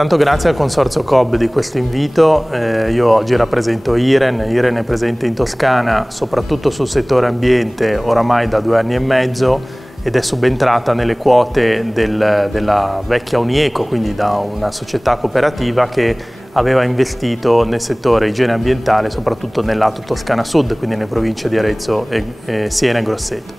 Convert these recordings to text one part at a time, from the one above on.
Tanto grazie al Consorzio COB di questo invito, eh, io oggi rappresento IREN, IREN è presente in Toscana soprattutto sul settore ambiente oramai da due anni e mezzo ed è subentrata nelle quote del, della vecchia Unieco, quindi da una società cooperativa che aveva investito nel settore igiene ambientale soprattutto nel lato Toscana Sud, quindi nelle province di Arezzo, e, e Siena e Grosseto.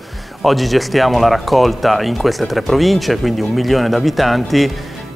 Oggi gestiamo la raccolta in queste tre province, quindi un milione di abitanti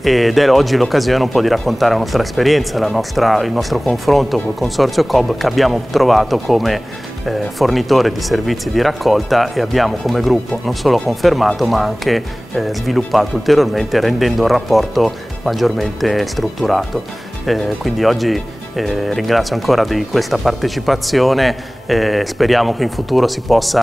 ed è oggi l'occasione un po' di raccontare la nostra esperienza, la nostra, il nostro confronto col Consorzio COB che abbiamo trovato come eh, fornitore di servizi di raccolta e abbiamo come gruppo non solo confermato ma anche eh, sviluppato ulteriormente rendendo il rapporto maggiormente strutturato. Eh, quindi oggi eh, ringrazio ancora di questa partecipazione, eh, speriamo che in futuro si possa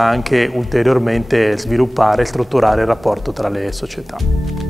anche ulteriormente sviluppare e strutturare il rapporto tra le società.